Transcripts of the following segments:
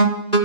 thank mm -hmm.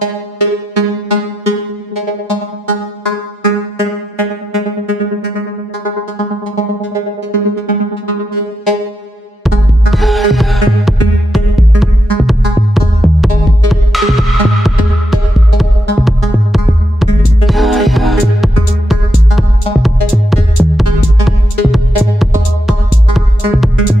you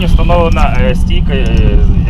Машині встановлена е, стійка, е,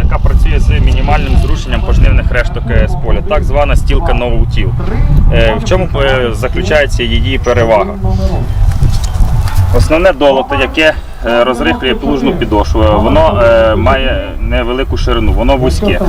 яка працює з мінімальним зрушенням пожнивних решток е, з поля, так звана стілка ноутіл. В чому заключається її перевага? Основне долото, яке розрихлює плужну підошву, воно має невелику ширину, воно вузьке.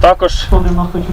Також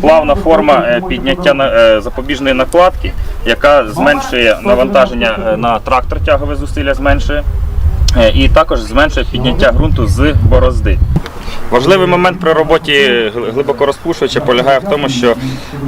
плавна форма підняття запобіжної накладки, яка зменшує навантаження на трактор, тягове зусилля зменшує. Е, І також зменшує підняття ґрунту з борозди. Важливий момент при роботі гл- глибокорозпушувача полягає в тому, що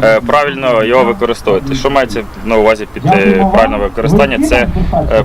е, правильно його використовувати. Що мається на увазі під е, правильне використання? Це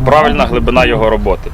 правильна глибина його роботи.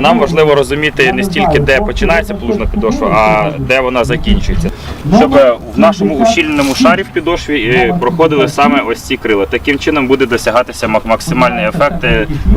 Нам важливо розуміти не стільки, де починається плужна підошва, а де вона закінчується. Щоб в нашому ущільненому шарі в підошві проходили саме ось ці крила. Таким чином буде досягатися мак- максимальний ефект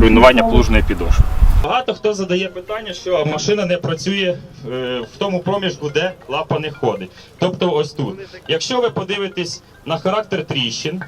руйнування плужної підошви. Багато хто задає питання, що машина не працює е, в тому проміжку, де лапа не ходить. Тобто ось тут. Якщо ви подивитесь на характер тріщин,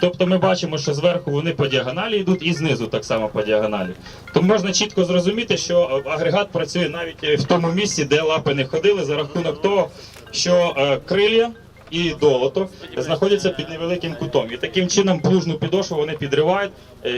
тобто ми бачимо, що зверху вони по діагоналі йдуть і знизу так само по діагоналі, то можна чітко зрозуміти, що агрегат працює навіть е, в тому місці, де лапи не ходили, за рахунок того, що е, крилля. І долото знаходяться під невеликим кутом. І таким чином плужну підошву вони підривають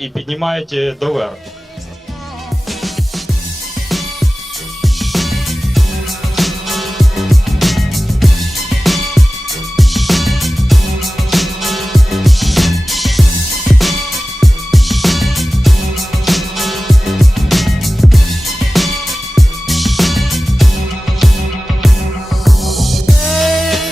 і піднімають доверху.